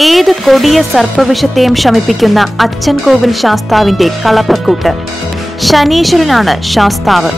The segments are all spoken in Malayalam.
ഏത് കൊടിയ സർപ്പവിഷത്തെയും ശമിപ്പിക്കുന്ന അച്ഛൻ കോവിൽ ശാസ്താവിന്റെ കളപ്പക്കൂട്ട് ശനീശ്വരനാണ് ശാസ്താവ്.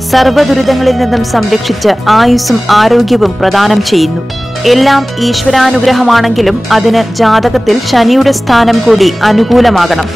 സർവദുരിതങ്ങളിൽ നിന്നും സംരക്ഷിച്ച് ആയുസ്സും ആരോഗ്യവും പ്രദാനം ചെയ്യുന്നു. എല്ലാം ഈശ്വരാനുഗ്രഹമാണെങ്കിലും അതിന് ജാതകത്തിൽ ശനിയുടെ സ്ഥാനം കൂടി അനുകൂലമാകണം.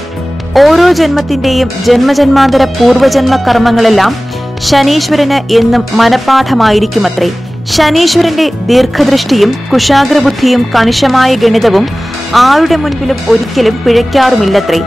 ഓരോ ജന്മത്തിന്റെയും ജന്മജന്മാന്തര പൂർവജന്മ കർമ്മങ്ങളെല്ലാം ശനീശ്വരന് എന്നും മനപാഠമായിരിക്കുമത്രേ. ശനീശ്വരന്റെ ദീർഘദൃഷ്ടിയും കുശാഗ്രബുദ്ധിയും കണിശമായ ഗണിതവും ആരുടെ മുൻപിലും ഒരിക്കലും പിഴയ്ക്കാറുമില്ലത്രേ.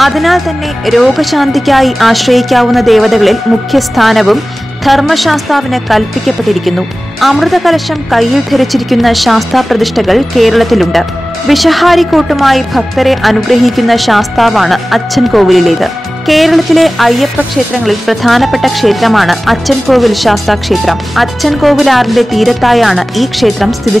അതിനാൽ തന്നെ രോഗശാന്തിക്കായി ആശ്രയിക്കാവുന്ന ദേവതകളിൽ മുഖ്യസ്ഥാനവും ധർമ്മശാസ്താവിന് കൽപ്പിക്കപ്പെട്ടിരിക്കുന്നു. അമൃതകലശം കയ്യിൽ ധരിച്ചിരിക്കുന്ന ശാസ്താ പ്രതിഷ്ഠകൾ കേരളത്തിലുണ്ട്. വിഷഹാരിക്കോട്ടുമായി ഭക്തരെ അനുഗ്രഹിക്കുന്ന ശാസ്താവാണ് അച്ഛൻ കോവിലിലേത്. കേരളത്തിലെ അയ്യപ്പ ക്ഷേത്രങ്ങളിൽ പ്രധാനപ്പെട്ട ക്ഷേത്രമാണ് അച്ചൻകോവിൽ ശാസ്താ ക്ഷേത്രം അച്ചൻകോവിലാറിന്റെ തീരത്തായാണ് ഈ ക്ഷേത്രം സ്ഥിതി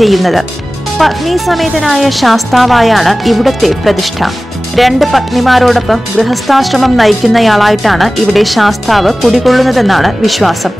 ചെയ്യുന്നത്. പത്നി സമേതനായ ശാസ്താവായാണ് ഇവിടുത്തെ പ്രതിഷ്ഠ. രണ്ട് പത്നിമാരോടൊപ്പം ഗൃഹസ്ഥാശ്രമം നയിക്കുന്നയാളായിട്ടാണ് ഇവിടെ ശാസ്താവ് കുടികൊള്ളുന്നതെന്നാണ് വിശ്വാസം.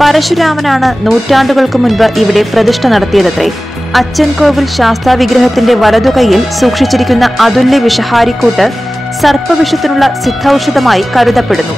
പരശുരാമനാണ് നൂറ്റാണ്ടുകൾക്ക് മുൻപ് ഇവിടെ പ്രതിഷ്ഠ നടത്തിയതത്രേ. അച്ചൻകോവിൽ ശാസ്താ വിഗ്രഹത്തിന്റെ വലതുകൈയിൽ സൂക്ഷിച്ചിരിക്കുന്ന അതുല്യ വിഷഹാരിക്കൂട്ട് സർപ്പവിഷത്തിനുള്ള സിദ്ധൌഷധമായി കരുതപ്പെടുന്നു.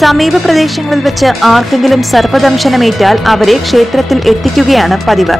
സമീപ പ്രദേശങ്ങളിൽ വെച്ച് ആർക്കെങ്കിലും സർപ്പദംശനമേറ്റാൽ അവരെ ക്ഷേത്രത്തിൽ എത്തിക്കുകയാണ് പതിവ്.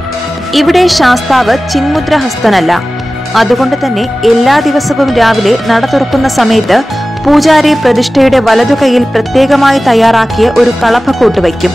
ഇവിടെ ശാസ്താവ് ചിന്മുദ്രഹസ്തനല്ല. അതുകൊണ്ട് തന്നെ എല്ലാ ദിവസവും രാവിലെ നട തുറക്കുന്ന സമയത്ത് പൂജാരി പ്രതിഷ്ഠയുടെ വലതുകൈയിൽ പ്രത്യേകമായി തയ്യാറാക്കിയ ഒരു കളഭക്കൂട്ട് വയ്ക്കും.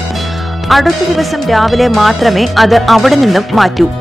അടുത്ത ദിവസം രാവിലെ മാത്രമേ അത് അവിടെ നിന്നും മാറ്റൂ.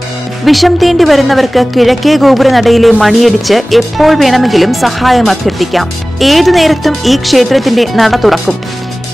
വിഷം തീണ്ടി വരുന്നവർക്ക് കിഴക്കേ ഗോപുരനടയിലെ മണിയടിച്ച് എപ്പോൾ വേണമെങ്കിലും സഹായം അഭ്യർത്ഥിക്കാം. ഏതു നേരത്തും ഈ ക്ഷേത്രത്തിന്റെ നട തുറക്കും.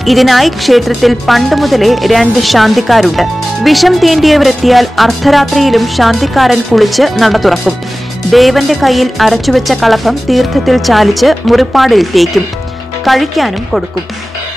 ഇതിനായി ക്ഷേത്രത്തിൽ പണ്ട് മുതലേ രണ്ട് ശാന്തിക്കാരുണ്ട്. വിഷം തീണ്ടിയവരെത്തിയാൽ അർദ്ധരാത്രിയിലും ശാന്തിക്കാരൻ കുളിച്ച് നട തുറക്കും. ദേവന്റെ കയ്യിൽ അരച്ചുവെച്ച കളഭം തീർത്ഥത്തിൽ ചാലിച്ച് മുറിപ്പാടിൽ തേക്കും. കഴിക്കാനും കൊടുക്കും.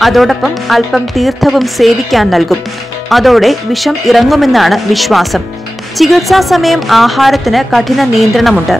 അതോടൊപ്പം അല്പം തീർത്ഥവും സേവിക്കാൻ നൽകും. അതോടെ വിഷം ഇറങ്ങുമെന്നാണ് വിശ്വാസം. ചികിത്സാ സമയം ആഹാരത്തിന് കഠിന നിയന്ത്രണമുണ്ട്.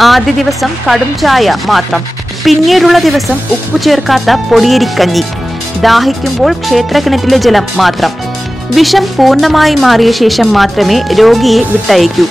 ആദ്യ ദിവസം കടും ചായ മാത്രം. പിന്നീടുള്ള ദിവസം ഉപ്പു ചേർക്കാത്ത പൊടിയരിക്കഞ്ഞി. ദാഹിക്കുമ്പോൾ ക്ഷേത്രക്കിണറ്റിലെ ജലം മാത്രം. വിഷം പൂർണമായി മാറിയ ശേഷം മാത്രമേ രോഗിയെ വിട്ടയക്കൂ.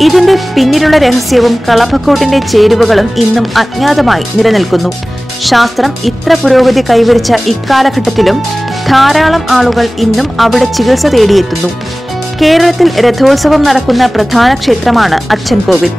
ഇതിന്റെ പിന്നിലുള്ള രഹസ്യവും കളഭക്കോട്ടിന്റെ ചേരുവകളും ഇന്നും അജ്ഞാതമായി നിലനിൽക്കുന്നു. ശാസ്ത്രം ഇത്ര പുരോഗതി കൈവരിച്ച ഇക്കാലഘട്ടത്തിലും ധാരാളം ആളുകൾ ഇന്നും അവിടെ ചികിത്സ തേടിയെത്തുന്നു. കേരളത്തിൽ രഥോത്സവം നടക്കുന്ന പ്രധാന ക്ഷേത്രമാണ് അച്ഛൻകോവിൽ.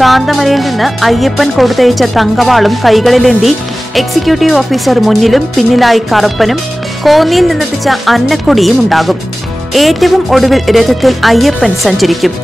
കാന്തമലയിൽ നിന്ന് അയ്യപ്പൻ കൊടുത്തയച്ച തങ്കവാളും കൈകളിലേന്തി എക്സിക്യൂട്ടീവ് ഓഫീസർ മുന്നിലും പിന്നിലായി കറുപ്പനും കോന്നിയിൽ നിന്നെത്തിച്ച അന്നക്കൊടിയും ഉണ്ടാകും. ഏറ്റവും ഒടുവിൽ രഥത്തിൽ അയ്യപ്പൻ സഞ്ചരിക്കും.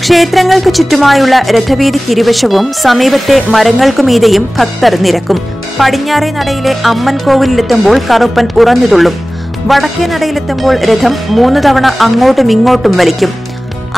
ക്ഷേത്രങ്ങൾക്ക് ചുറ്റുമായുള്ള രഥവീതിക്ക് ഇരുവശവും സമീപത്തെ മരങ്ങൾക്കുമീതയും ഭക്തർ നിരക്കും. പടിഞ്ഞാറേ നടയിലെ അമ്മൻ കോവിലെത്തുമ്പോൾ കറുപ്പൻ ഉറഞ്ഞുതുള്ളും വടക്കേ നടയിലെത്തുമ്പോൾ രഥം മൂന്ന് തവണ അങ്ങോട്ടും ഇങ്ങോട്ടും വലിക്കും.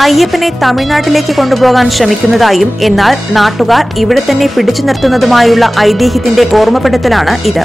അയ്യപ്പനെ തമിഴ്നാട്ടിലേക്ക് കൊണ്ടുപോകാൻ ശ്രമിക്കുന്നതായും എന്നാൽ നാട്ടുകാർ ഇവിടെ തന്നെ പിടിച്ചു നിർത്തുന്നതുമായുള്ള ഐതിഹ്യത്തിന്റെ ഓർമ്മപ്പെടുത്തലാണ് ഇത്.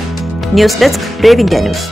News desk brave India news.